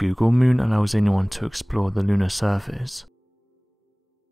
Google Moon allows anyone to explore the lunar surface.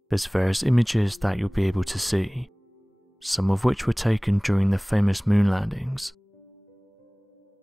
There's various images that you'll be able to see, some of which were taken during the famous moon landings.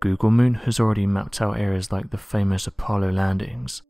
Google Moon has already mapped out areas like the famous Apollo landings,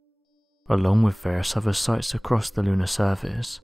along with various other sites across the lunar surface.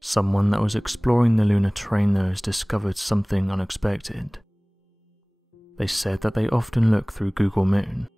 Someone that was exploring the lunar terrain though has discovered something unexpected. They said that they often look through Google Moon,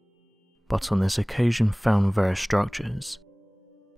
but on this occasion found various structures,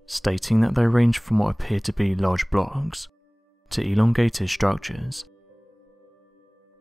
stating that they range from what appear to be large blocks to elongated structures.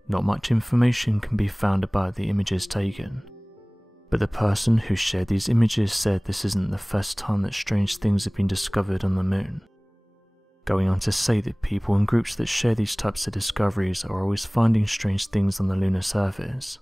Not much information can be found about the images taken, but the person who shared these images said this isn't the first time that strange things have been discovered on the moon, going on to say that people and groups that share these types of discoveries are always finding strange things on the lunar surface.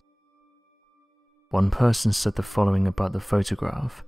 One person said the following about the photograph.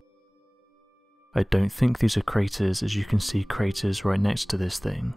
I don't think these are craters as you can see craters right next to this thing.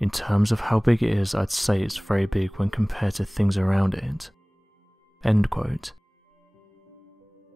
In terms of how big it is, I'd say it's very big when compared to things around it. End quote.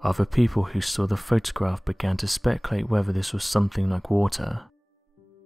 Other people who saw the photograph began to speculate whether this was something like water,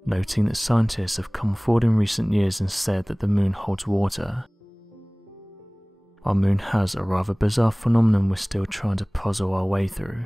noting that scientists have come forward in recent years and said that the moon holds water our moon has a rather bizarre phenomenon we're still trying to puzzle our way through.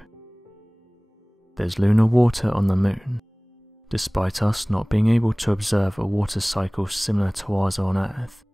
There's lunar water on the moon, despite us not being able to observe a water cycle similar to ours on Earth.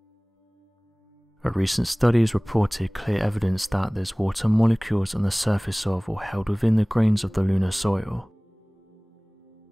A recent study has reported clear evidence that there's water molecules on the surface of or held within the grains of the lunar soil.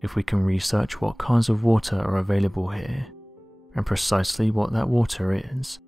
If we can research what kinds of water are available here, and precisely what that water is,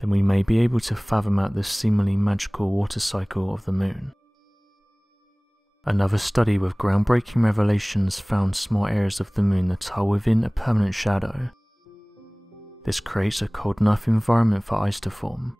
then we may be able to fathom out the seemingly magical water cycle of the moon. Another study with groundbreaking revelations found small areas of the moon that are within a permanent shadow. This creates a cold enough environment for ice to form,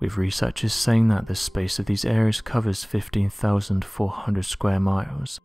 with researchers saying that the space of these areas covers 15,400 square miles.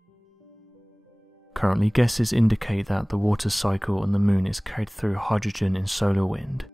Currently guesses indicate that the water cycle on the moon is carried through hydrogen in solar wind,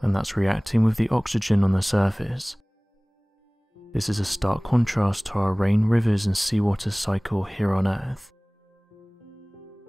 and that's reacting with the oxygen on the surface. This is a stark contrast to our rain, rivers, and seawater cycle here on Earth.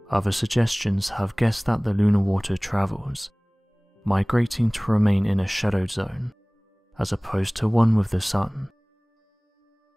Other suggestions have guessed that the lunar water travels, migrating to remain in a shadowed zone, as opposed to one with the sun.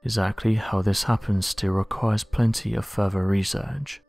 Exactly how this happens still requires plenty of further research.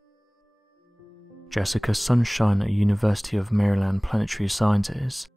Jessica Sunshine, a University of Maryland planetary scientist,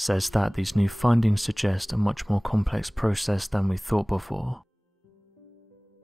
says that these new findings suggest a much more complex process than we thought before.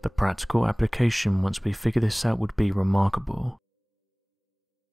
The practical application once we figure this out would be remarkable.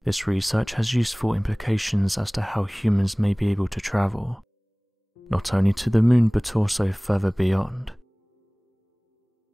This research has useful implications as to how humans may be able to travel, not only to the moon but also further beyond.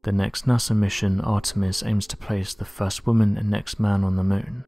The next NASA mission, Artemis, aims to place the first woman and next man on the moon.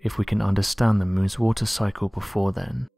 If we can understand the moon's water cycle before then,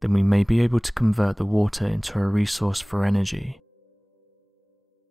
then we may be able to convert the water into a resource for energy.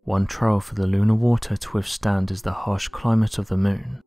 One trial for the lunar water to withstand is the harsh climate of the moon,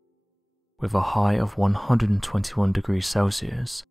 with a high of 121 degrees Celsius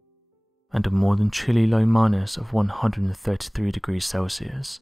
and a more than chilly low minus of 133 degrees Celsius.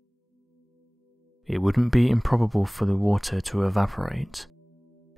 It wouldn't be improbable for the water to evaporate,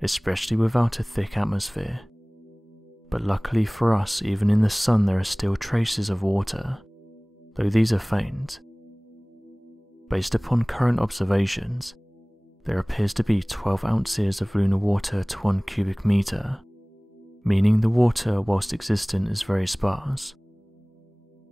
especially without a thick atmosphere but luckily for us, even in the sun, there are still traces of water, though these are faint. Based upon current observations, there appears to be 12 ounces of lunar water to 1 cubic meter, meaning the water, whilst existent, is very sparse.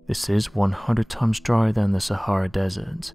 This is 100 times drier than the Sahara Desert.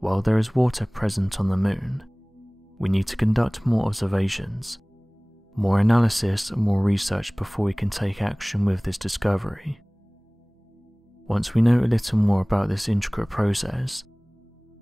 While there is water present on the moon, we need to conduct more observations more analysis and more research before we can take action with this discovery. Once we know a little more about this intricate process,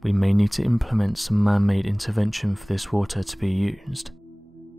we may need to implement some man-made intervention for this water to be used,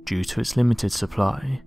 due to its limited supply.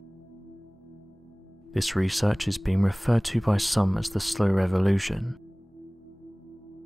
This research is being referred to by some as the slow revolution.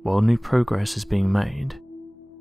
While new progress is being made,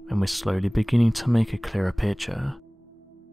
and we're slowly beginning to make a clearer picture,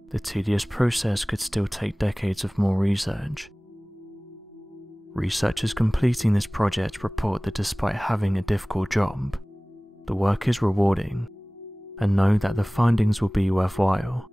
the tedious process could still take decades of more research. Researchers completing this project report that despite having a difficult job, the work is rewarding, and know that the findings will be worthwhile.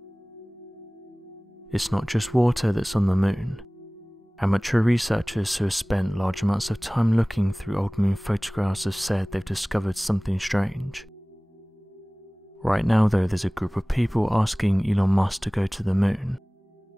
It's not just water that's on the moon. Amateur researchers who have spent large amounts of time looking through old moon photographs have said they've discovered something strange. Right now, though, there's a group of people asking Elon Musk to go to the moon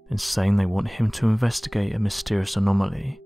and saying they want him to investigate a mysterious anomaly,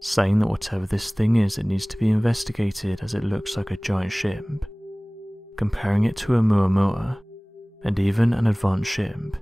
saying that whatever this thing is, it needs to be investigated as it looks like a giant ship, comparing it to Oumuamua and even an advanced ship.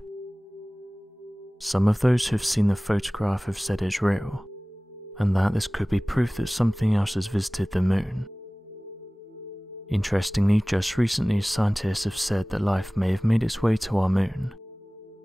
Some of those who've seen the photograph have said it's real, and that this could be proof that something else has visited the moon. Interestingly, just recently, scientists have said that life may have made its way to our moon,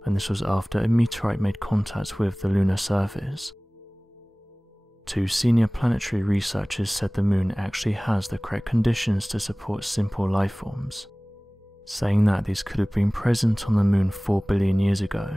and this was after a meteorite made contact with the lunar surface. Two senior planetary researchers said the moon actually has the correct conditions to support simple life forms, saying that these could have been present on the moon 4 billion years ago.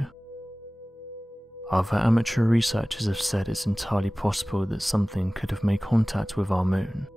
Other amateur researchers have said it's entirely possible that something could have made contact with our moon,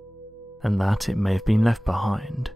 and that it may have been left behind,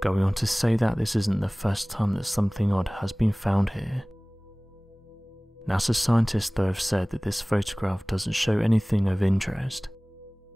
going on to say that this isn't the first time that something odd has been found here. NASA scientists though have said that this photograph doesn't show anything of interest,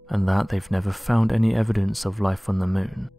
and that they've never found any evidence of life on the moon,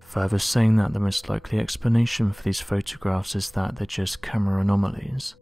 further saying that the most likely explanation for these photographs is that they're just camera anomalies.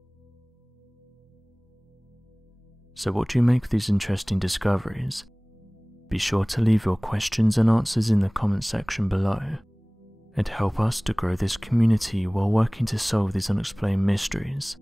So, what do you make of these interesting discoveries? Be sure to leave your questions and answers in the comment section below and help us to grow this community while working to solve these unexplained mysteries.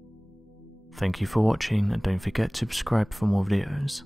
Thank you for watching and don't forget to subscribe for more videos.